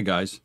Hey guys,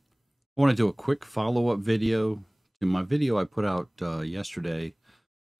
I want to do a quick follow-up video to my video I put out uh, yesterday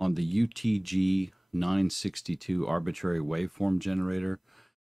on the UTG 962 arbitrary waveform generator.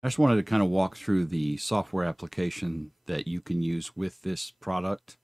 I just wanted to kind of walk through the software application that you can use with this product.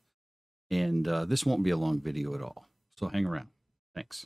And uh, this won't be a long video at all. So hang around. Thanks.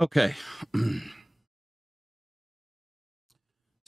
Okay.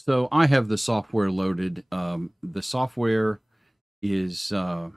So I have the software loaded. Um, the software is uh,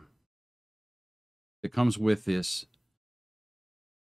that comes with this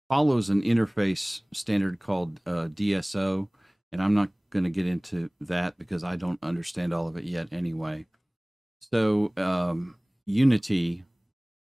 follows an interface standard called uh, DSO, and I'm not going to get into that because I don't understand all of it yet anyway. So um, UNI-T,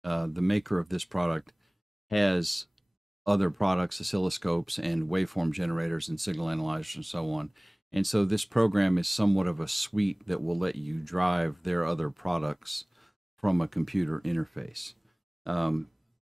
uh, the maker of this product, has other products, oscilloscopes and waveform generators and signal analyzers and so on. And so this program is somewhat of a suite that will let you drive their other products from a computer interface. Um,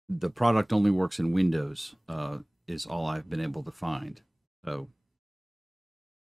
the product only works in Windows, uh, is all I've been able to find. So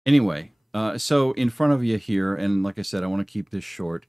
anyway, uh, so in front of you here, and like I said, I want to keep this short,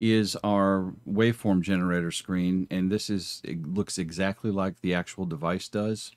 is our waveform generator screen. And this is, it looks exactly like the actual device does.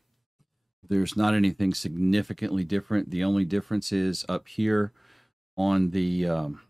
There's not anything significantly different. The only difference is up here on the um,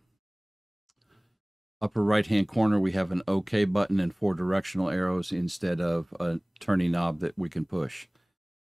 upper right hand corner, we have an OK button and four directional arrows instead of a turning knob that we can push.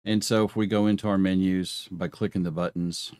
And so if we go into our menus by clicking the buttons,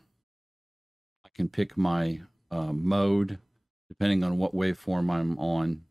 I can pick my uh, mode depending on what waveform I'm on.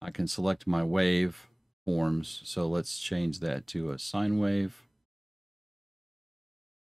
I can select my wave forms. So let's change that to a sine wave.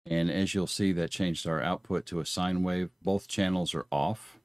And as you'll see, that changed our output to a sine wave. Both channels are off.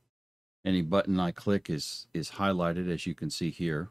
Any button I click is, is highlighted, as you can see here.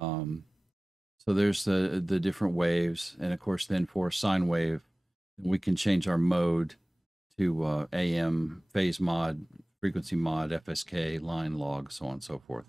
Um, so there's the, the different waves. And of course, then for sine wave, we can change our mode to uh, AM, phase mod, frequency mod, FSK, line log, so on and so forth.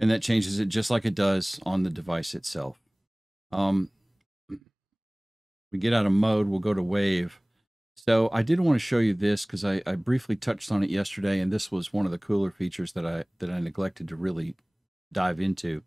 And that changes it just like it does on the device itself. Um, we get out of mode, we'll go to wave. So I did want to show you this because I, I briefly touched on it yesterday, and this was one of the cooler features that I that I neglected to really dive into.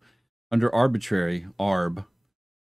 Under arbitrary, ARB,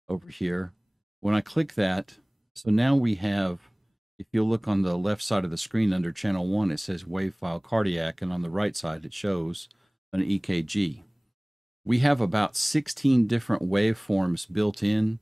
over here, when I click that, so now we have, if you look on the left side of the screen under channel one, it says wave file cardiac, and on the right side it shows an EKG. We have about 16 different waveforms built in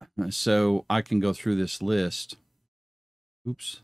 so I can go through this list. Oops.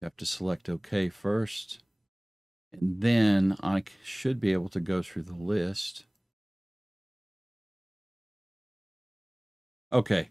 You have to select OK first. And then I should be able to go through the list. Okay,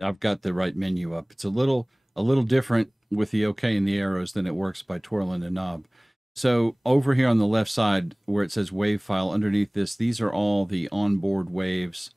I've got the right menu up. It's a little a little different with the OK and the arrows than it works by twirling a knob. So over here on the left side where it says wave file underneath this, these are all the onboard waves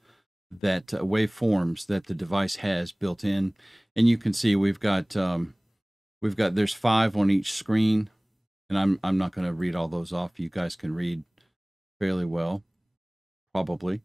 that uh, waveforms that the device has built in. And you can see we've got um, we've got there's five on each screen, and I'm I'm not going to read all those off. You guys can read fairly well, probably.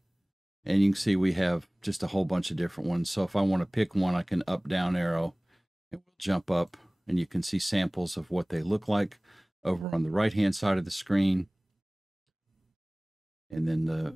And you can see we have just a whole bunch of different ones. So if I want to pick one, I can up down arrow. It will jump up, and you can see samples of what they look like over on the right hand side of the screen. And then the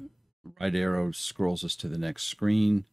right arrow scrolls us to the next screen,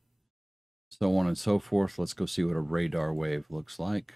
so on and so forth. Let's go see what a radar wave looks like.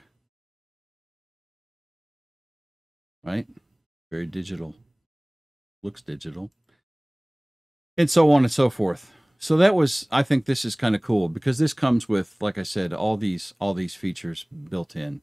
Right? Very digital. Looks digital. And so on and so forth. So that was I think this is kind of cool because this comes with like I said all these all these features built in.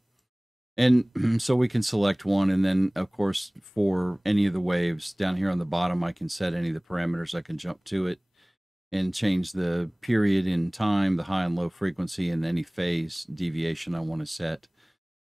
And so we can select one. And then, of course, for any of the waves down here on the bottom, I can set any of the parameters. I can jump to it and change the period in time, the high and low frequency, and any phase deviation I want to set.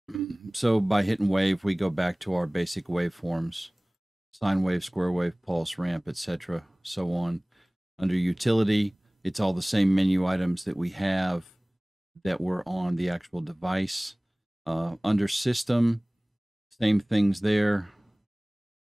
So by hitting wave, we go back to our basic waveforms, sine wave, square wave, pulse, ramp, etc., so on. Under utility, it's all the same menu items that we have that were on the actual device. Uh, under system, same things there.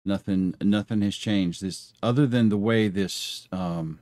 Nothing, nothing has changed. This other than the way this um,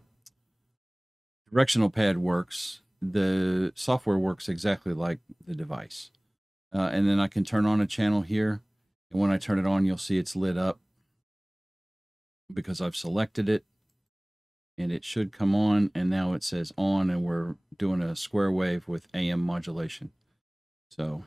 directional pad works. The software works exactly like the device. Uh, and then I can turn on a channel here. And when I turn it on, you'll see it's lit up. because I've selected it and it should come on and now it says on and we're doing a square wave with AM modulation. So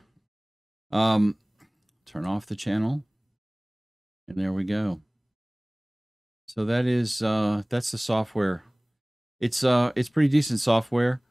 um turn off the channel and there we go. So that is uh that's the software. It's uh it's pretty decent software.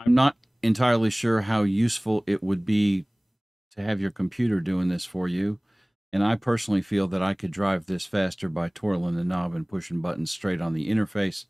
I'm not entirely sure how useful it would be to have your computer doing this for you. And I personally feel that I could drive this faster by twirling the knob and pushing buttons straight on the interface.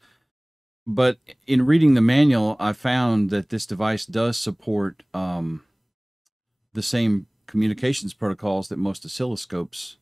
But in reading the manual, I found that this device does support um, the same communications protocols that most oscilloscopes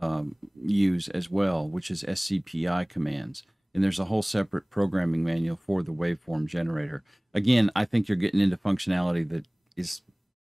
um, use as well, which is SCPI commands. And there's a whole separate programming manual for the waveform generator. Again, I think you're getting into functionality that is,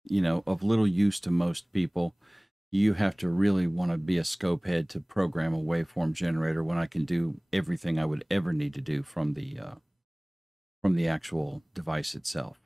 you know, of little use to most people. You have to really want to be a scope head to program a waveform generator when I can do everything I would ever need to do from the uh, from the actual device itself.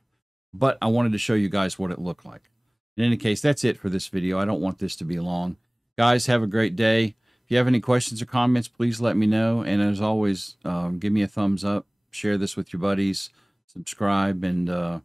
But I wanted to show you guys what it looked like. In any case, that's it for this video. I don't want this to be long. Guys, have a great day. If you have any questions or comments, please let me know. And as always, um, give me a thumbs up, share this with your buddies, subscribe, and uh,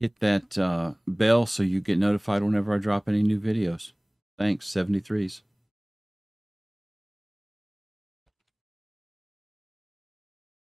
hit that uh, bell so you get notified whenever I drop any new videos. Thanks, 73s.